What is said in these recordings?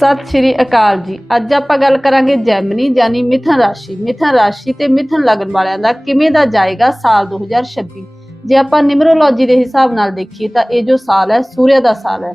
ਸਤਿ ਸ਼੍ਰੀ ਅਕਾਲ ਜੀ। ਅੱਜ ਆਪਾਂ ਗੱਲ ਕਰਾਂਗੇ ਜੈਮਨੀ ਯਾਨੀ ਮਿਥਨ ਰਾਸ਼ੀ। ਮਿਥਨ ਰਾਸ਼ੀ ਤੇ ਮਿਥਨ ਲਗਨ ਵਾਲਿਆਂ ਦਾ ਕਿਵੇਂ ਦਾ ਜਾਏਗਾ ਸਾਲ 2026 ਜੇ ਆਪਾਂ ਨਿਮਰੋਲੋਜੀ ਦੇ ਹਿਸਾਬ ਨਾਲ ਦੇਖੀਏ ਤਾਂ ਇਹ ਜੋ ਸਾਲ ਹੈ, ਸੂਰਿਆ ਦਾ ਸਾਲ ਹੈ।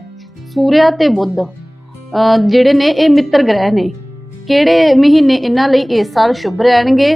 ਸੂਰਿਆ ਤੇ ਬੁੱਧ ਜਿਹੜੇ ਨੇ ਇਹ ਮਿੱਤਰ ਗ੍ਰਹਿ ਨੇ, ਕਿਹੜੇ ਮਹੀਨੇ ਇਹਨਾਂ ਲਈ ਇਸ ਸਾਲ ਸ਼ੁਭ ਰਹਿਣਗੇ?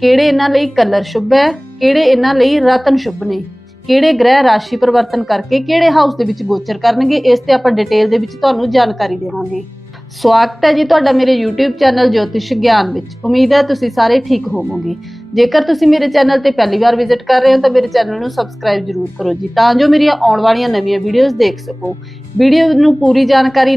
ਕਿਹੜੇ ਇਹਨਾਂ ਲਈ ਕਲਰ ਸ਼ੁਭ ਹੈ? ਕਿਹੜੇ ਇਹਨਾਂ ਲਈ ਰਤਨ ਸ਼ੁਭ ਨੇ? ਕਿਹੜੇ ਗ੍ਰਹਿ ਰਾਸ਼ੀ ਪਰਿਵਰਤਨ ਕਰਕੇ ਕਿਹੜੇ ਹਾਊਸ ਦੇ ਵਿੱਚ ਗੋਚਰ ਕਰਨਗੇ? ਇਸ ਤੇ ਆਪਾਂ ਡਿਟੇਲ ਦੇ ਵਿੱਚ ਤੁਹਾਨੂੰ ਜਾਣਕਾਰੀ ਦੇਵਾਂਗੇ। ਸਵਾਗਤ ਹੈ ਜੀ ਤੁਹਾਡਾ ਮੇਰੇ YouTube ਚੈਨਲ ਜੋਤਿਸ਼ ਗਿਆਨ ਵਿੱਚ। ਉਮੀਦ ਹੈ ਤੁਸੀਂ ਸਾਰੇ ਠੀਕ ਹੋਵੋਗੇ। ਜੇਕਰ ਤੁਸੀਂ ਮੇਰੇ ਚੈਨਲ ਤੇ ਪਹਿਲੀ ਵਾਰ ਵਿਜ਼ਿਟ ਕਰ ਰਹੇ ਹੋ ਤਾਂ ਮੇਰੇ ਚੈਨਲ ਨੂੰ ਸਬਸਕ੍ਰਾਈਬ ਜ਼ਰੂਰ ਕਰੋ ਜੀ, ਤਾਂ ਜੋ ਮੇਰੀਆਂ ਆਉਣ ਵਾਲੀਆਂ ਨਵੀਆਂ ਵੀਡੀਓਜ਼ ਦੇਖ ਸਕੋ। ਵੀਡੀਓ ਨੂੰ ਪੂਰੀ ਜਾਣਕਾਰੀ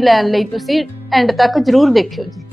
ਲੈਣ ਲਈ ਤੁਸੀਂ ਐਂਡ ਤੱਕ ਜ਼ਰੂਰ ਦੇਖਿਓ ਜੀ।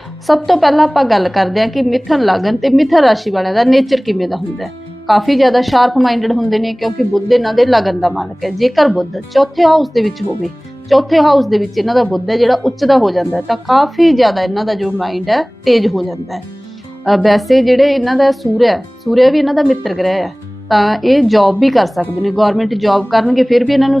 ਸਭ ਤੋਂ ਪਹਿਲਾਂ ਆਪਾਂ ਗੱਲ ਕਰਦੇ ਹਾਂ ਕਿ ਮਿਥਨ ਲਗਨ ਤੇ ਮਿਥਨ ਰਾਸ਼ੀ ਵਾਲਿਆਂ ਦਾ ਨੇਚਰ ਕਿਵੇਂ ਦਾ ਹੁੰਦਾ ਹੈ। ਕਾਫੀ ਜ਼ਿਆਦਾ ਸ਼ਾਰਪ ਮਾਈਂਡਡ ਹੁੰਦੇ ਨੇ ਕਿਉਂਕਿ ਬੁੱਧ ਇਹਨਾਂ ਦੇ ਲਗਨ ਦਾ ਮਾਲਕ ਹੈ। ਜੇਕਰ ਬੁੱਧ ਚੌਥੇ ਹਾਊਸ ਦੇ ਵਿੱਚ ਹੋਵੇ ਚੌਥੇ ਹਾਊਸ ਦੇ ਵਿੱਚ ਇਹਨਾਂ ਦਾ ਬੁੱਧ ਹੈ, ਜਿਹੜਾ ਉੱਚ ਦਾ ਹੋ ਜਾਂਦਾ ਤਾਂ ਕਾਫੀ ਜ਼ਿਆਦਾ ਇਹਨਾਂ ਦਾ ਜੋ ਮਾਈਂਡ ਹੈ, ਤੇਜ਼ ਹੋ ਜਾਂਦਾ ਹੈ। ਵੈਸੇ ਜਿਹੜੇ ਇਹਨਾਂ ਦਾ ਸੂਰਜ ਹੈ ਸੂਰਜ ਵੀ ਇਹਨਾਂ ਦਾ ਮਿੱਤਰ ਗ੍ਰਹਿ ਹੈ, ਤਾਂ ਇਹ ਜੌਬ ਵੀ ਕਰ ਸਕਦੇ ਨੇ। ਗਵਰਨਮੈਂਟ ਜੌਬ ਕਰਨਗੇ, ਫਿਰ ਵੀ ਇਹਨਾਂ ਨੂੰ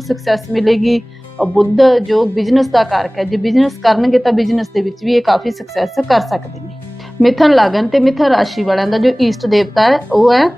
ਸਕਸੈਸ ਮਿਲੇਗੀ। ਬੁੱਧ ਜੋ ਬਿਜ਼ਨਸ ਦਾ ਕਾਰਕ ਹੈ, ਜੇ ਬਿਜ਼ਨਸ ਕਰਨਗੇ, ਤਾਂ ਬਿਜ਼ਨਸ ਦੇ ਵਿੱਚ ਵੀ ਇਹ ਕਾਫੀ ਸਕਸੈਸ ਕਰ ਸਕਦੇ ਨੇ। ਮਿਥਨ ਲਗਨ ਤੇ ਮਿਥਨ ਰਾਸ਼ੀ ਵਾਲਿਆਂ ਦਾ ਜੋ ਈਸਟ ਦੇਵਤਾ ਹੈ, ਉਹ ਹੈ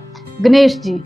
ਗਣੇਸ਼ ਜੀ।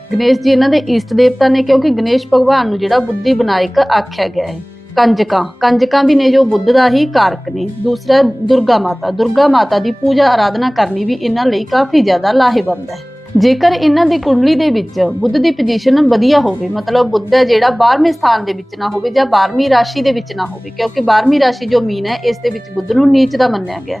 ਗਣੇਸ਼ ਜੀ ਇਹਨਾਂ ਦੇ ਈਸਟ ਦੇਵਤਾ ਨੇ, ਕਿਉਂਕਿ ਗਣੇਸ਼ ਭਗਵਾਨ ਨੂੰ ਜਿਹੜਾ ਬੁੱਧੀ ਵਿਨਾਇਕ ਆਖਿਆ ਗਿਆ ਹੈ। ਕੰਜਕਾਂ। ਕੰਜਕਾਂ ਵੀ ਨੇ ਜੋ ਬੁੱਧ ਦਾ ਹੀ ਕਾਰਕ ਨੇ। ਦੂਸਰਾ ਦੁਰਗਾ ਮਾਤਾ। ਦੁਰਗਾ ਮਾਤਾ ਦੀ ਪੂਜਾ ਆਰਾਧਨਾ ਕਰਨੀ ਵੀ ਇਹਨਾਂ ਲਈ ਕਾਫੀ ਜ਼ਿਆਦਾ ਲਾਹੇਵੰਦ ਹੈ। ਜੇਕਰ ਇਹਨਾਂ ਦੀ ਕੁੰਡਲੀ ਦੇ ਵਿੱਚ ਬੁੱਧ ਦੀ ਪੋਜੀਸ਼ਨ ਵਧੀਆ ਹੋਵੇ, ਮਤਲਬ ਬੁੱਧ ਹੈ ਜਿਹੜਾ 12ਵੇਂ ਸਥਾਨ ਦੇ ਵਿੱਚ ਨਾ ਹੋਵੇ ਜਾਂ 12ਵੀਂ ਰਾਸ਼ੀ ਦੇ ਵਿੱਚ ਨਾ ਹੋਵੇ, ਕਿਉਂਕਿ 12ਵੀਂ ਰਾਸ਼ੀ ਜੋ ਮੀਨ ਹੈ, ਇਸ ਦੇ ਵਿੱਚ ਬੁੱਧ ਨੂੰ ਨੀਚ ਦਾ ਮੰਨਿਆ ਗਿਆ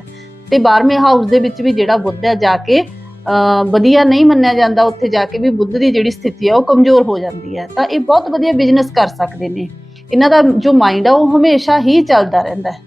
ਤੇ 12ਵੇਂ ਹਾਊਸ ਦੇ ਵਿੱਚ ਵੀ ਜਿਹੜਾ ਬੁੱਧ ਹੈ ਜਾ ਕੇ, ਅਹ, ਵਧੀਆ ਨਹੀਂ ਮੰਨਿਆ ਜਾਂਦਾ, ਉੱਥੇ ਜਾ ਕੇ ਵੀ ਬੁੱਧ ਦੀ ਜਿਹੜੀ ਸਥਿਤੀ ਹੈ ਉਹ ਕਮਜ਼ੋਰ ਹੋ ਜਾਂਦੀ ਹੈ। ਤਾਂ ਇਹ ਬਹੁਤ ਵਧੀਆ ਬਿਜ਼ਨਸ ਕਰ ਸਕਦੇ ਨੇ। ਇਹਨਾਂ ਦਾ ਜੋ ਮਾਈਂਡ ਆ, ਉਹ ਹਮੇਸ਼ਾ ਹੀ ਚੱਲਦਾ ਰਹਿੰਦਾ ਹੈ।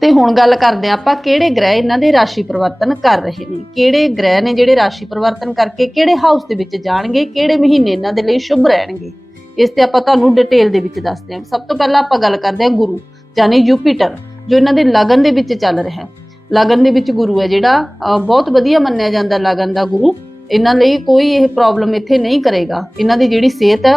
ਤੇ ਹੁਣ ਗੱਲ ਕਰਦੇ ਹਾਂ ਆਪਾਂ ਕਿਹੜੇ ਗ੍ਰਹਿ ਇਹਨਾਂ ਦੇ ਰਾਸ਼ੀ ਪਰਿਵਰਤਨ ਕਰ ਰਹੇ ਨੇ। ਕਿਹੜੇ ਗ੍ਰਹਿ ਨੇ ਜਿਹੜੇ ਰਾਸ਼ੀ ਪਰਿਵਰਤਨ ਕਰਕੇ ਕਿਹੜੇ ਹਾਊਸ ਦੇ ਵਿੱਚ ਜਾਣਗੇ, ਕਿਹੜੇ ਮਹੀਨੇ ਇਹਨਾਂ ਦੇ ਲਈ ਸ਼ੁਭ ਰਹਿਣਗੇ? ਇਸ ਤੇ ਆਪਾਂ ਤੁਹਾਨੂੰ ਡਿਟੇਲ ਦੇ ਵਿੱਚ ਦੱਸਦੇ ਹਾਂ। ਸਭ ਤੋਂ ਪਹਿਲਾਂ ਆਪਾਂ ਗੱਲ ਕਰਦੇ ਹਾਂ ਗੁਰੂ ਯਾਨੀ ਯੂਪੀਟਰ ਜੋ ਇਹਨਾਂ ਦੇ ਲਗਨ ਦੇ ਵਿੱਚ ਚੱਲ ਰਿਹਾ ਹੈ। ਲਗਨ ਦੇ ਵਿੱਚ ਗੁਰੂ ਹੈ ਜਿਹੜਾ, ਅਹ ਬਹੁਤ ਵਧੀਆ ਮੰਨਿਆ ਜਾਂਦਾ ਲਗਨ ਦਾ ਗੁਰੂ। ਇਹਨਾਂ ਲਈ ਕੋਈ ਇਹ ਪ੍ਰੋਬਲਮ ਇੱਥੇ ਨਹੀਂ ਕਰੇਗਾ। ਇਹਨਾਂ ਦੀ ਜਿਹੜੀ ਸਿਹਤ ਹੈ,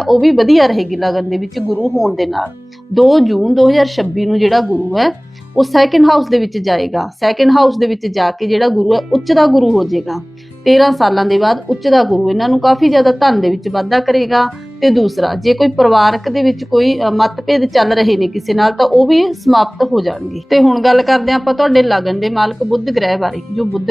ਉਹ ਵੀ ਵਧੀਆ ਰਹੇਗੀ ਲਗਨ ਦੇ ਵਿੱਚ ਗੁਰੂ ਹੋਣ ਦੇ ਨਾਲ। 2 ਜੂਨ 2026 ਨੂੰ ਜਿਹੜਾ ਗੁਰੂ ਹੈ, ਉਹ ਸੈਕੰਡ ਹਾਊਸ ਦੇ ਵਿੱਚ ਜਾਏਗਾ। ਸੈਕੰਡ ਹਾਊਸ ਦੇ ਵਿੱਚ ਜਾ ਕੇ ਜਿਹੜਾ ਗੁਰੂ ਹੈ ਉੱਚ ਦਾ ਗੁਰੂ ਹੋ ਜਾਏਗਾ। 13 ਸਾਲਾਂ ਦੇ ਬਾਅਦ ਉੱਚ ਦਾ ਗੁਰੂ ਇਹਨਾਂ ਨੂੰ ਕਾਫੀ ਜ਼ਿਆਦਾ ਧਨ ਦੇ ਵਿੱਚ ਵਾਧਾ ਕਰੇਗਾ। ਤੇ ਦੂਸਰਾ, ਜੇ ਕੋਈ ਪਰਿਵਾਰਕ ਦੇ ਵਿੱਚ ਕੋਈ ਮਤਭੇਦ ਚੱਲ ਰਹੇ ਨੇ ਕਿਸੇ ਨਾਲ, ਤਾਂ ਉਹ ਵੀ ਸਮਾਪਤ ਹੋ ਜਾਣਗੇ। ਤੇ ਹੁਣ ਗੱਲ ਕਰਦੇ ਹਾਂ ਆਪਾਂ ਤੁਹਾਡੇ ਲਗਨ ਦੇ ਮਾਲਕ ਬੁੱਧ ਗ੍ਰਹਿ ਬਾਰੇ। ਜੋ ਬੁੱਧ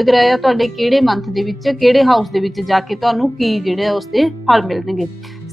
ਗ੍ਰਹਿ ਆ, ਤੁਹਾਡੇ ਕਿਹੜੇ ਮੰਥ ਦੇ ਵਿੱਚ, ਕਿਹੜੇ ਹਾਊਸ ਦੇ ਵਿੱਚ ਜਾ ਕੇ ਤੁਹਾਨੂੰ ਕੀ ਜਿਹੜੇ ਆ, ਉਸਦੇ ਫਲ ਮਿਲਣਗੇ?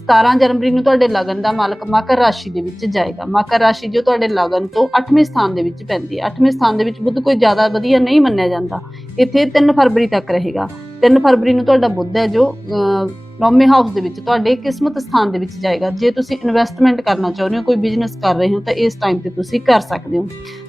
17 ਜਨਵਰੀ ਨੂੰ ਤੁਹਾਡੇ ਲਗਨ ਦਾ ਮਾਲਕ ਮਕਰ ਰਾਸ਼ੀ ਦੇ ਵਿੱਚ ਜਾਏਗਾ। ਮਕਰ ਰਾਸ਼ੀ ਜੋ ਤੁਹਾਡੇ ਲਗਨ ਤੋਂ 8ਵੇਂ ਸਥਾਨ ਦੇ ਵਿੱਚ ਪੈਂਦੀ ਹੈ। 8ਵੇਂ ਸਥਾਨ ਦੇ ਵਿੱਚ ਬੁੱਧ ਕੋਈ ਜ਼ਿਆਦਾ ਵਧੀਆ ਨਹੀਂ ਮੰਨਿਆ ਜਾਂਦਾ। ਇੱਥੇ 3 ਫਰਵਰੀ ਤੱਕ ਰਹੇਗਾ। 3 ਫਰਵਰੀ ਨੂੰ ਤੁਹਾਡਾ ਬੁੱਧ ਹੈ ਜੋ ਨੌਵੇਂ ਹਾਊਸ ਦੇ ਵਿੱਚ ਤੁਹਾਡੇ ਕਿਸਮਤ ਸਥਾਨ ਦੇ ਵਿੱਚ ਜਾਏਗਾ। ਜੇ ਤੁਸੀਂ ਇਨਵੈਸਟਮੈਂਟ ਕਰਨਾ ਚਾਹੁੰਦੇ ਹੋ, ਕੋਈ ਬਿਜ਼ਨਸ ਕਰ ਰਹੇ ਹੋ, ਤਾਂ ਇਸ ਟਾਈਮ ਤੇ ਤੁਸੀਂ ਕਰ ਸਕਦੇ ਹੋ।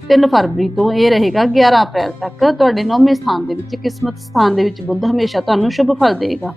3 ਫਰਵਰੀ ਤੋਂ ਇਹ ਰਹੇਗਾ 11 ਅਪ੍ਰੈਲ ਤੱਕ ਤੁਹਾਡੇ ਨੌਵੇਂ ਸਥਾਨ ਦੇ ਵਿੱਚ ਕਿਸਮਤ ਸਥਾਨ ਦੇ ਵਿੱਚ ਬੁੱਧ ਹਮੇਸ਼ਾ ਤੁਹਾਨੂੰ ਸ਼ੁਭ ਫਲ ਦੇਵੇਗਾ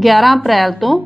11 ਅਪ੍ਰੈਲ ਤੋਂ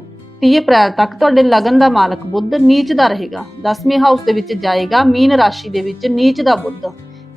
30 ਅਪ੍ਰੈਲ ਤੱਕ ਤੁਹਾਡੇ ਲਗਨ ਦਾ ਮਾਲਕ ਬੁੱਧ ਨੀਚ ਦਾ ਰਹੇਗਾ। 10ਵੇਂ ਹਾਊਸ ਦੇ ਵਿੱਚ ਜਾਏਗਾ, ਮੀਨ ਰਾਸ਼ੀ ਦੇ ਵਿੱਚ ਨੀਚ ਦਾ ਬੁੱਧ।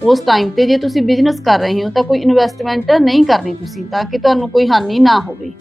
ਉਸ ਟਾਈਮ ਤੇ ਜੇ ਤੁਸੀਂ ਬਿਜ਼ਨਸ ਕਰ ਰਹੇ ਹੋ ਤਾਂ ਕੋਈ ਇਨਵੈਸਟਮੈਂਟ ਨਹੀਂ ਕਰਨੀ ਤੁਸੀਂ, ਤਾਂ ਕਿ ਤੁਹਾਨੂੰ ਕੋਈ ਹਾਨੀ ਨਾ ਹੋਵੇ।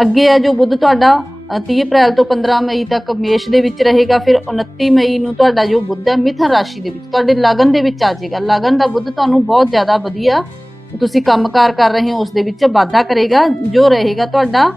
ਅੱਗੇ ਹੈ ਜੋ ਬੁੱਧ ਤੁਹਾਡਾ 30 ਅਪ੍ਰੈਲ ਤੋਂ 15 ਮਈ ਤੱਕ ਮੇਸ਼ ਦੇ ਵਿੱਚ ਰਹੇਗਾ, ਫਿਰ 29 ਮਈ ਨੂੰ ਤੁਹਾਡਾ ਜੋ ਬੁੱਧ ਹੈ ਮਿਥਨ ਰਾਸ਼ੀ ਦੇ ਵਿੱਚ ਤੁਹਾਡੇ ਲਗਨ ਦੇ ਵਿੱਚ ਆ ਜਾਏਗਾ। ਲਗਨ ਦਾ ਬੁੱਧ ਤੁਹਾਨੂੰ ਬਹੁਤ ਜ਼ਿਆਦਾ ਵਧੀਆ ਤੁਸੀਂ ਕੰਮਕਾਰ ਕਰ ਰਹੇ ਹੋ, ਉਸ ਦੇ ਵਿੱਚ ਵਾਧਾ ਕਰੇਗਾ, ਜੋ ਰਹੇਗਾ ਤੁਹਾਡਾ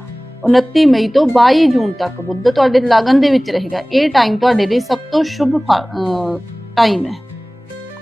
29 ਮਈ ਤੋਂ 22 ਜੂਨ ਤੱਕ ਬੁੱਧ ਤੁਹਾਡੇ ਲਗਨ ਦੇ ਵਿੱਚ ਰਹੇਗਾ। ਇਹ ਟਾਈਮ ਤੁਹਾਡੇ ਲਈ ਸਭ ਤੋਂ ਸ਼ੁਭ ਟਾਈਮ ਹੈ।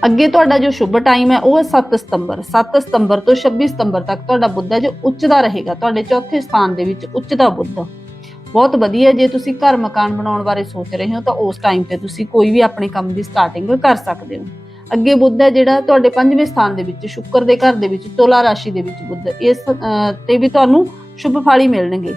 ਅੱਗੇ ਤੁਹਾਡਾ ਜੋ ਸ਼ੁਭ ਟਾਈਮ ਹੈ ਉਹ ਹੈ 7 ਸਤੰਬਰ। 7 ਸਤੰਬਰ ਤੋਂ 26 ਸਤੰਬਰ ਤੱਕ ਤੁਹਾਡਾ ਬੁੱਧ ਹੈ ਜੋ ਉੱਚ ਦਾ ਰਹੇਗਾ। ਤੁਹਾਡੇ ਚੌਥੇ ਸਥਾਨ ਦੇ ਵਿੱਚ ਉੱਚ ਦਾ ਬੁੱਧ। ਬਹੁਤ ਵਧੀਆ ਜੇ ਤੁਸੀਂ ਘਰ ਮਕਾਨ ਬਣਾਉਣ ਬਾਰੇ ਸੋਚ ਰਹੇ ਹੋ ਤਾਂ ਉਸ ਟਾਈਮ ਤੇ ਤੁਸੀਂ ਕੋਈ ਵੀ ਆਪਣੇ ਕੰਮ ਦੀ ਸਟਾਰਟਿੰਗ ਕਰ ਸਕਦੇ ਹੋ। ਅੱਗੇ ਬੁੱਧ ਹੈ ਜਿਹੜਾ ਤੁਹਾਡੇ ਪੰਜਵੇਂ ਸਥਾਨ ਦੇ ਵਿੱਚ ਸ਼ੁੱਕਰ ਦੇ ਘਰ ਦੇ ਵਿੱਚ ਤੁਲਾ ਰਾਸ਼ੀ ਦੇ ਵਿੱਚ ਬੁੱਧ। ਇਸ ਅਹ, ਤੇ ਵੀ ਤੁਹਾਨੂੰ ਸ਼ੁਭ ਫਲ ਹੀ ਮਿਲਣਗੇ।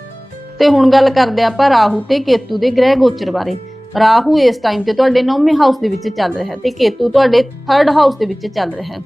ਤੇ ਹੁਣ ਗੱਲ ਕਰਦੇ ਆਪਾਂ ਰਾਹੂ ਤੇ ਕੇਤੂ ਦੇ ਗ੍ਰਹਿ ਗੋਚਰ ਬਾਰੇ। ਰਾਹੂ ਇਸ ਟਾਈਮ ਤੇ ਤੁਹਾਡੇ 9ਵੇਂ ਹਾਊਸ ਦੇ ਵਿੱਚ ਚੱਲ ਰਿਹਾ ਹੈ ਤੇ ਕੇਤੂ ਤੁਹਾਡੇ 3rd ਹਾਊਸ ਦੇ ਵਿੱਚ ਚੱਲ ਰਿਹਾ ਹੈ।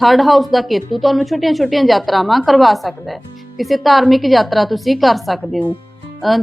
3rd ਹਾਊਸ ਦਾ ਕੇਤੂ ਤੁਹਾਨੂੰ ਛੋਟੀਆਂ-ਛੋਟੀਆਂ ਯਾਤਰਾਵਾਂ ਕਰਵਾ ਸਕਦਾ ਹੈ। ਕਿਸੇ ਧਾਰਮਿਕ ਯਾਤਰਾ ਤੁਸੀਂ ਕਰ ਸਕਦੇ ਹੋ।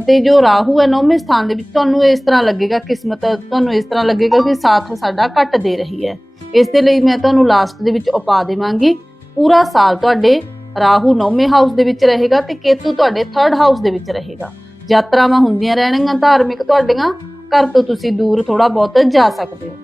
ਤੇ ਜੋ ਰਾਹੂ ਹੈ 9ਵੇਂ ਸਥਾਨ ਦੇ ਵਿੱਚ ਤੁਹਾਨੂੰ ਇਸ ਤਰ੍ਹਾਂ ਲੱਗੇਗਾ, ਕਿਸਮਤ ਤੁਹਾਨੂੰ ਇਸ ਤਰ੍ਹਾਂ ਲੱਗੇਗਾ ਕਿ ਸਾਥ ਸਾਡਾ ਘੱਟ ਦੇ ਰਹੀ ਹੈ। ਇਸ ਦੇ ਲਈ ਮੈਂ ਤੁਹਾਨੂੰ ਲਾਸਟ ਦੇ ਵਿੱਚ ਉਪਾ ਦੇਵਾਂਗੀ। ਪੂਰਾ ਸਾਲ ਤੁਹਾਡੇ ਰਾਹੂ ਨੌਵੇਂ ਹਾਊਸ ਦੇ ਵਿੱਚ ਰਹੇਗਾ ਤੇ ਕੇਤੂ ਤੁਹਾਡੇ 3rd ਹਾਊਸ ਦੇ ਵਿੱਚ ਰਹੇਗਾ। ਯਾਤਰਾਵਾਂ ਹੁੰਦੀਆਂ ਰਹਿਣਗੀਆਂ ਧਾਰਮਿਕ ਤੁਹਾਡੀਆਂ, ਘਰ ਤੋਂ ਤੁਸੀਂ ਦੂਰ ਥੋੜਾ ਬਹੁਤ ਜਾ ਸਕਦੇ ਹੋ।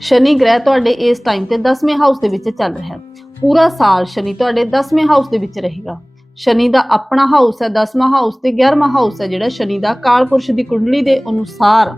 ਸ਼ਨੀ ਗ੍ਰਹਿ ਤੁਹਾਡੇ ਇਸ ਟਾਈਮ ਤੇ 10ਵੇਂ ਹਾਊਸ ਦੇ ਵਿੱਚ ਚੱਲ ਰਿਹਾ ਹੈ। ਪੂਰਾ ਸਾਲ ਸ਼ਨੀ ਤੁਹਾਡੇ 10ਵੇਂ ਹਾਊਸ ਦੇ ਵਿੱਚ ਰਹੇਗਾ। ਸ਼ਨੀ ਦਾ ਆਪਣਾ ਹਾਊਸ ਹੈ 10ਵਾਂ ਹਾਊਸ ਤੇ 11ਵਾਂ ਹਾਊਸ ਹੈ ਜਿਹੜਾ ਸ਼ਨੀ ਦਾ ਕਾਲਪੁਰਸ਼ ਦੀ ਕੁੰਡਲੀ ਦੇ ਅਨੁਸਾਰ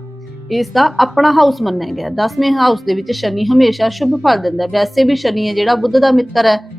ਇਸ ਦਾ ਆਪਣਾ ਹਾਊਸ ਮੰਨਿਆ ਗਿਆ। 10ਵੇਂ ਹਾਊਸ ਦੇ ਵਿੱਚ ਸ਼ਨੀ ਹਮੇਸ਼ਾ ਸ਼ੁਭ ਫਲ ਦਿੰਦਾ ਵੈਸੇ ਵੀ ਸ਼ਨੀ ਹੈ ਜਿਹੜਾ ਬੁੱਧ ਦਾ ਮਿੱਤਰ ਹੈ।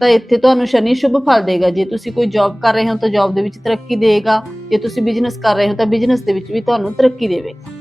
ਤਾਂ ਇੱਥੇ ਤੁਹਾਨੂੰ ਸ਼ਨੀ ਸ਼ੁਭ ਫਲ ਦੇਗਾ। ਜੇ ਤੁਸੀਂ ਕੋਈ ਜੌਬ ਕਰ ਰਹੇ ਹੋ ਤਾਂ ਜੌਬ ਦੇ ਵਿੱਚ ਤਰੱਕੀ ਦੇਗਾ। ਜੇ ਤੁਸੀਂ ਬਿਜ਼ਨਸ ਕਰ ਰਹੇ ਹੋ ਤਾਂ ਬਿਜ਼ਨਸ ਦੇ ਵਿੱਚ ਵੀ ਤੁਹਾਨੂੰ ਤਰੱਕੀ ਦੇਵੇਗਾ।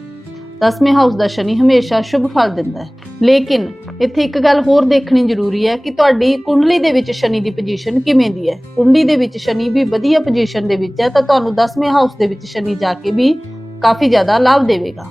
10ਵੇਂ ਹਾਊਸ ਦਾ ਸ਼ਨੀ ਹਮੇਸ਼ਾ ਸ਼ੁਭ ਫਲ ਦਿੰਦਾ ਹੈ। ਲੇਕਿਨ ਇੱਥੇ ਇੱਕ ਗੱਲ ਹੋਰ ਦੇਖਣੀ ਜ਼ਰੂਰੀ ਹੈ ਕਿ ਤੁਹਾਡੀ ਕੁੰਡਲੀ ਦੇ ਵਿੱਚ ਸ਼ਨੀ ਦੀ ਪੋਜੀਸ਼ਨ ਕਿਵੇਂ ਦੀ ਹੈ? ਕੁੰਡਲੀ ਦੇ ਵਿੱਚ ਸ਼ਨੀ ਵੀ ਵਧੀਆ ਪੋਜੀਸ਼ਨ ਦੇ ਵਿੱਚ ਹੈ ਤਾਂ ਤੁਹਾਨੂੰ 10ਵੇਂ ਹਾਊਸ ਦੇ ਵਿੱਚ ਸ਼ਨੀ ਜਾ ਕੇ ਵੀ ਕਾਫੀ ਜ਼ਿਆਦਾ ਲਾਭ ਦੇਵੇਗਾ।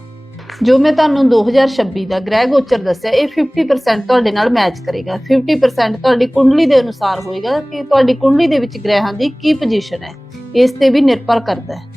ਜੋ ਮੈਂ ਤੁਹਾਨੂੰ 2026 ਦਾ ਗ੍ਰਹਿ ਗੋਚਰ ਦੱਸਿਆ, ਇਹ 50% ਤੁਹਾਡੇ ਨਾਲ ਮੈਚ ਕਰੇਗਾ। 50% ਤੁਹਾਡੀ ਕੁੰਡਲੀ ਦੇ ਅਨੁਸਾਰ ਹੋਏਗਾ ਕਿ ਤੁਹਾਡੀ ਕੁੰਡਲੀ ਦੇ ਵਿੱਚ ਗ੍ਰਹਿਾਂ ਦੀ ਕੀ ਪੋਜੀਸ਼ਨ ਹੈ। ਇਸ ਤੇ ਵੀ ਨਿਰਭਰ ਕਰਦਾ ਹੈ।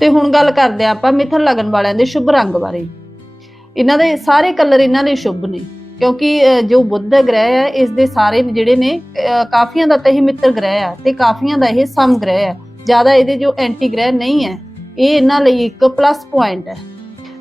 ਤੇ ਹੁਣ ਗੱਲ ਕਰਦੇ ਹਾਂ ਆਪਾਂ ਮਿਥਨ ਲਗਨ ਵਾਲਿਆਂ ਦੇ ਸ਼ੁਭ ਰੰਗ ਬਾਰੇ। ਇਹਨਾਂ ਦੇ ਸਾਰੇ ਕਲਰ ਇਹਨਾਂ ਲਈ ਸ਼ੁਭ ਨੇ, ਕਿਉਂਕਿ ਜੋ ਬੁੱਧ ਗ੍ਰਹਿ ਹੈ, ਇਸ ਦੇ ਸਾਰੇ ਜਿਹੜੇ ਨੇ ਕਾਫੀਆਂ ਦਾ ਤਾਂ ਇਹ ਮਿੱਤਰ ਗ੍ਰਹਿ ਆ ਤੇ ਕਾਫੀਆਂ ਦਾ ਇਹ ਸਮ ਗ੍ਰਹਿ ਹੈ ਜ਼ਿਆਦਾ ਇਹਦੇ ਜੋ ਐਂਟੀ ਗ੍ਰਹਿ ਨਹੀਂ ਹੈ, ਇਹ ਇਹਨਾਂ ਲਈ ਇੱਕ ਪਲੱਸ ਪੁਆਇੰਟ ਹੈ।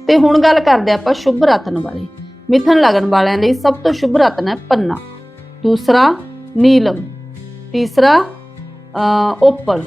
ਤੇ ਹੁਣ ਗੱਲ ਕਰਦੇ ਆਪਾਂ ਸ਼ੁਭ ਰਤਨ ਬਾਰੇ। ਮਿਥਨ ਲਗਨ ਵਾਲਿਆਂ ਲਈ ਸਭ ਤੋਂ ਸ਼ੁਭ ਰਤਨ ਹੈ ਪੰਨਾ। ਦੂਸਰਾ, ਨੀਲਮ। ਤੀਸਰਾ ਓਪਲ।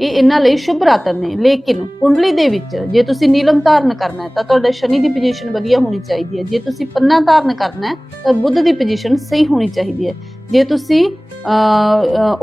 ਇਹ ਇਹਨਾਂ ਲਈ ਸ਼ੁਭ ਰਤਨ ਨੇ। ਲੇਕਿਨ ਕੁੰਡਲੀ ਦੇ ਵਿੱਚ ਜੇ ਤੁਸੀਂ ਨੀਲਮ ਧਾਰਨ ਕਰਨਾ ਹੈ ਤਾਂ ਤੁਹਾਡੇ ਸ਼ਨੀ ਦੀ ਪੋਜੀਸ਼ਨ ਵਧੀਆ ਹੋਣੀ ਚਾਹੀਦੀ ਹੈ। ਜੇ ਤੁਸੀਂ ਪੰਨਾ ਧਾਰਨ ਕਰਨਾ ਹੈ ਤਾਂ ਬੁੱਧ ਦੀ ਪੋਜੀਸ਼ਨ ਸਹੀ ਹੋਣੀ ਚਾਹੀਦੀ ਹੈ। ਜੇ ਤੁਸੀਂ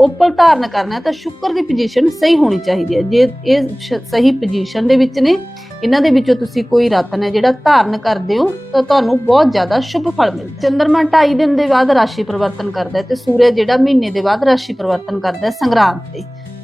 ਓਪਲ ਧਾਰਨ ਕਰਨਾ ਹੈ ਤਾਂ ਸ਼ੁਕਰ ਦੀ ਪੋਜੀਸ਼ਨ ਸਹੀ ਹੋਣੀ ਚਾਹੀਦੀ ਹੈ। ਜੇ ਇਹ ਸਹੀ ਪੋਜੀਸ਼ਨ ਦੇ ਵਿੱਚ ਨੇ ਇਹਨਾਂ ਦੇ ਵਿੱਚੋਂ ਤੁਸੀਂ ਕੋਈ ਰਤਨ ਹੈ ਜਿਹੜਾ ਧਾਰਨ ਕਰਦੇ ਹੋ ਤਾਂ ਤੁਹਾਨੂੰ ਬਹੁਤ ਜ਼ਿਆਦਾ ਸ਼ੁਭ ਫਲ ਮਿਲਦਾ ਹੈ। 2.5 ਦਿਨ ਦੇ ਬਾਅਦ ਰਾਸ਼ੀ ਪਰਿਵਰਤਨ ਕਰਦਾ ਹੈ ਤੇ ਸੂਰਜ ਜਿਹੜਾ ਮਹੀਨੇ ਦੇ ਬਾਅਦ ਰਾਸ਼ੀ ਪਰਿਵਰਤਨ ਕਰਦਾ ਹੈ ਸੰਗਰਾਂਦ ਤੇ।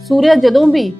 ਸੂਰਜ ਜਦੋਂ ਵੀ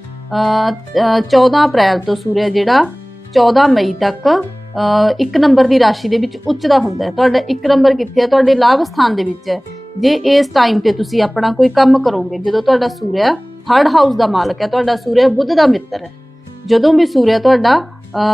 14 ਅਪ੍ਰੈਲ ਤੋਂ ਸੂਰਜ ਜਿਹੜਾ 14 ਮਈ ਤੱਕ ਅਹ, ਇੱਕ ਨੰਬਰ ਦੀ ਰਾਸ਼ੀ ਦੇ ਵਿੱਚ ਉੱਚ ਦਾ ਹੁੰਦਾ ਹੈ। ਤੁਹਾਡਾ ਇੱਕ ਨੰਬਰ ਕਿੱਥੇ ਹੈ? ਤੁਹਾਡੇ ਲਾਭ ਸਥਾਨ ਦੇ ਵਿੱਚ ਹੈ। ਜੇ ਇਸ ਟਾਈਮ ਤੇ ਤੁਸੀਂ ਆਪਣਾ ਕੋਈ ਕੰਮ ਕਰੋਗੇ ਜਦੋਂ ਤੁਹਾਡਾ ਸੂਰਜ ਥਰਡ ਹਾਊਸ ਦਾ ਮਾਲਕ ਹੈ ਤੁਹਾਡਾ ਸੂਰਜ ਬੁੱਧ ਦਾ ਮਿੱਤਰ ਹੈ। ਜਦੋਂ ਵੀ ਸੂਰਜ ਤੁਹਾਡਾ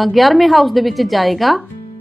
11ਵੇਂ ਹਾਊਸ ਦੇ ਵਿੱਚ ਜਾਏਗਾ।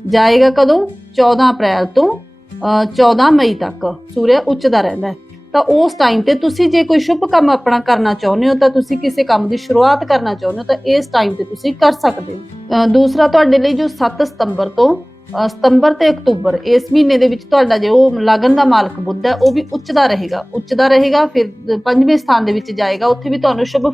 ਜਾਏਗਾ ਕਦੋਂ? 14 ਅਪ੍ਰੈਲ ਤੋਂ ਅਹ, 14 ਮਈ ਤੱਕ। ਸੂਰਿਆ ਉੱਚ ਦਾ ਰਹਿੰਦਾ ਹੈ। ਤਾਂ ਉਸ ਟਾਈਮ ਤੇ ਤੁਸੀਂ ਜੇ ਕੋਈ ਸ਼ੁਭ ਕੰਮ ਆਪਣਾ ਕਰਨਾ ਚਾਹੁੰਦੇ ਹੋ ਤਾਂ ਤੁਸੀਂ ਕਿਸੇ ਕੰਮ ਦੀ ਸ਼ੁਰੂਆਤ ਕਰਨਾ ਚਾਹੁੰਦੇ ਹੋ ਤਾਂ ਇਸ ਟਾਈਮ ਤੇ ਤੁਸੀਂ ਕਰ ਸਕਦੇ ਹੋ। ਅਹ ਦੂਸਰਾ ਤੁਹਾਡੇ ਲਈ ਜੋ 7 ਸਤੰਬਰ ਤੋਂ ਸਤੰਬਰ ਤੇ ਅਕਤੂਬਰ ਇਸ ਮਹੀਨੇ ਦੇ ਵਿੱਚ ਤੁਹਾਡਾ ਜੋ ਲਗਨ ਦਾ ਮਾਲਕ ਬੁੱਧ ਹੈ ਉਹ ਵੀ ਉੱਚ ਦਾ ਰਹੇਗਾ। ਉੱਚਦਾ ਰਹੇਗਾ ਫਿਰ ਪੰਜਵੇਂ ਸਥਾਨ ਦੇ ਵਿੱਚ ਜਾਏਗਾ ਉੱਥੇ ਵੀ ਤੁਹਾਨੂੰ ਸ਼ੁਭ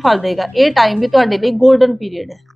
ਫਲ ਦੇਗਾ। ਇਹ ਟਾਈਮ ਵੀ ਤੁਹਾਡੇ ਲਈ 골ਡਨ ਪੀਰੀਅਡ ਹੈ।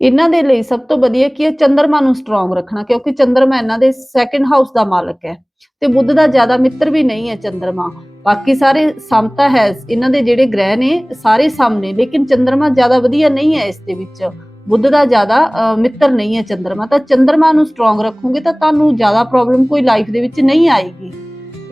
ਇਹਨਾਂ ਦੇ ਲਈ ਸਭ ਤੋਂ ਵਧੀਆ ਕੀ ਹੈ, ਚੰਦਰਮਾ ਨੂੰ ਸਟਰੋਂਗ ਰੱਖਣਾ, ਕਿਉਂਕਿ ਚੰਦਰਮਾ ਇਹਨਾਂ ਦੇ ਸੈਕੰਡ ਹਾਊਸ ਦਾ ਮਾਲਕ ਹੈ ਤੇ ਬੁੱਧ ਦਾ ਜ਼ਿਆਦਾ ਮਿੱਤਰ ਵੀ ਨਹੀਂ ਹੈ ਚੰਦਰਮਾ। ਬਾਕੀ ਸਾਰੇ ਸਮਤਾ ਹੈ, ਇਹਨਾਂ ਦੇ ਜਿਹੜੇ ਗ੍ਰਹਿ ਨੇ, ਸਾਰੇ ਸਾਹਮਣੇ, ਲੇਕਿਨ ਚੰਦਰਮਾ ਜ਼ਿਆਦਾ ਵਧੀਆ ਨਹੀਂ ਹੈ ਇਸ ਦੇ ਵਿੱਚ। ਬੁੱਧ ਦਾ ਜ਼ਿਆਦਾ ਮਿੱਤਰ ਨਹੀਂ ਹੈ ਚੰਦਰਮਾ। ਤਾਂ ਚੰਦਰਮਾ ਨੂੰ ਸਟਰੋਂਗ ਰੱਖੋਗੇ ਤਾਂ ਤੁਹਾਨੂੰ ਜ਼ਿਆਦਾ ਪ੍ਰੋਬਲਮ ਕੋਈ ਲਾਈਫ ਦੇ ਵਿੱਚ ਨਹੀਂ ਆਏਗੀ।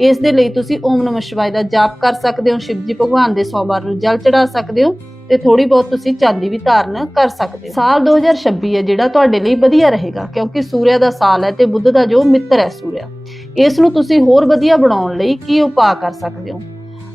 ਇਸ ਦੇ ਲਈ ਤੁਸੀਂ ਓਮ ਨਮः ਦਾ ਜਾਪ ਕਰ ਸਕਦੇ ਹੋ, ਸ਼ਿਵ ਜੀ ਭਗਵਾਨ ਦੇ ਸੋਮਵਾਰ ਨੂੰ ਜਲ ਚੜਾ ਸਕਦੇ ਹੋ। ਤੇ ਥੋੜੀ ਬਹੁਤ ਤੁਸੀਂ ਚਾਂਦੀ ਵੀ ਧਾਰਨ ਕਰ ਸਕਦੇ ਹੋ। ਸਾਲ 2026 ਹੈ, ਜਿਹੜਾ ਤੁਹਾਡੇ ਲਈ ਵਧੀਆ ਰਹੇਗਾ, ਕਿਉਂਕਿ ਸੂਰਿਆ ਦਾ ਸਾਲ ਹੈ ਤੇ ਬੁੱਧ ਦਾ ਜੋ ਮਿੱਤਰ ਹੈ ਸੂਰਿਆ। ਇਸ ਨੂੰ ਤੁਸੀਂ ਹੋਰ ਵਧੀਆ ਬਣਾਉਣ ਲਈ ਕੀ ਉਪਾਅ ਕਰ ਸਕਦੇ ਹੋ?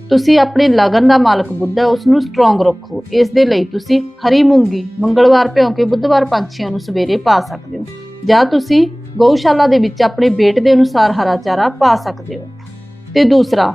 ਤੁਸੀਂ ਆਪਣੇ ਲਗਨ ਦਾ ਮਾਲਕ ਬੁੱਧ ਹੈ ਉਸ ਨੂੰ ਸਟਰੋਂਗ ਰੱਖੋ। ਇਸ ਦੇ ਲਈ ਤੁਸੀਂ ਹਰੀ ਮੂੰਗੀ, ਮੰਗਲਵਾਰ ਭਿਉਂ ਕੇ ਬੁੱਧਵਾਰ ਪੰਛੀਆਂ ਨੂੰ ਸਵੇਰੇ ਪਾ ਸਕਦੇ ਹੋ। ਜਾਂ ਤੁਸੀਂ ਗਊਸ਼ਾਲਾ ਦੇ ਵਿੱਚ ਆਪਣੇ ਬੇਟ ਦੇ ਅਨੁਸਾਰ ਹਰਾ ਚਾਰਾ ਪਾ ਸਕਦੇ ਹੋ। ਤੇ ਦੂਸਰਾ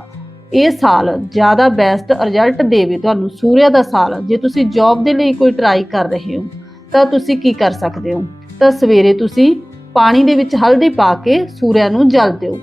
ਇਹ ਸਾਲ ਜ਼ਿਆਦਾ ਬੈਸਟ ਰਿਜ਼ਲਟ ਦੇਵੇ ਤੁਹਾਨੂੰ ਸੂਰਿਆ ਦਾ ਸਾਲ। ਜੇ ਤੁਸੀਂ ਜੌਬ ਦੇ ਲਈ ਕੋਈ ਟਰਾਈ ਕਰ ਰਹੇ ਹੋ, ਤਾਂ ਤੁਸੀਂ ਕੀ ਕਰ ਸਕਦੇ ਹੋ? ਤਾਂ ਸਵੇਰੇ ਤੁਸੀਂ ਪਾਣੀ ਦੇ ਵਿੱਚ ਹਲਦੀ ਪਾ ਕੇ ਸੂਰਿਆ ਨੂੰ ਜਲ ਦਿਓ।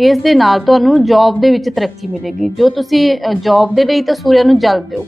ਇਸ ਦੇ ਨਾਲ ਤੁਹਾਨੂੰ ਜੌਬ ਦੇ ਵਿੱਚ ਤਰੱਕੀ ਮਿਲੇਗੀ। ਜੋ ਤੁਸੀਂ ਜੌਬ ਦੇ ਲਈ ਤਾਂ ਸੂਰਿਆ ਨੂੰ ਜਲ ਦਿਓ।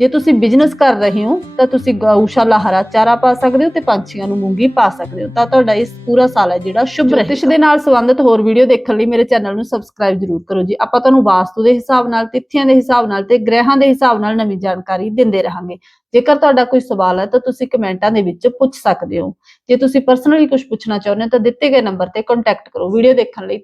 ਜੇ ਤੁਸੀਂ ਬਿਜ਼ਨਸ ਕਰ ਰਹੇ ਹੋ, ਤਾਂ ਤੁਸੀਂ ਗਊਸ਼ਾਲਾ, ਹਰਾ ਚਾਰਾ ਪਾ ਸਕਦੇ ਹੋ ਤੇ ਪੰਛੀਆਂ ਨੂੰ ਮੂੰਗੀ ਪਾ ਸਕਦੇ ਹੋ। ਤਾਂ ਤੁਹਾਡਾ ਇਸ ਪੂਰਾ ਸਾਲ ਹੈ ਜਿਹੜਾ ਸ਼ੁਭ ਰਹੇ। ਜੋਤਿਸ਼ ਦੇ ਨਾਲ ਸੰਬੰਧਿਤ ਹੋਰ ਵੀਡੀਓ ਦੇਖਣ ਲਈ ਮੇਰੇ ਚੈਨਲ ਨੂੰ ਸਬਸਕ੍ਰਾਈਬ ਜ਼ਰੂਰ ਕਰੋ ਜੀ। ਆਪਾਂ ਤੁਹਾਨੂੰ ਵਾਸਤੂ ਦੇ ਹਿਸਾਬ ਨਾਲ, ਤਿਥੀਆਂ ਦੇ ਹਿਸਾਬ ਨਾਲ ਤੇ ਗ੍ਰਹਿਾਂ ਦੇ ਹਿਸਾਬ ਨਾਲ ਨਵੀਂ ਜਾਣਕਾਰੀ ਦਿੰਦੇ ਰਹਾਂਗੇ। ਜੇਕਰ ਤੁਹਾਡਾ ਕੋਈ ਸਵਾਲ ਹੈ ਤਾਂ ਤੁਸੀਂ ਕਮੈਂਟਾਂ ਦੇ ਵਿੱਚ ਪੁੱਛ ਸਕਦੇ ਹੋ। ਜੇ ਤੁਸੀਂ ਪਰਸਨਲੀ ਕੁਝ ਪੁੱਛਣਾ ਚਾਹੁੰਦੇ ਹੋ ਤਾਂ ਦਿੱਤੇ ਗਏ ਨੰਬਰ ਤੇ ਕੰਟੈਕਟ ਕਰੋ। ਵੀਡੀਓ ਦੇਖਣ ਲਈ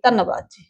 ਧੰਨਵਾਦ ਜੀ।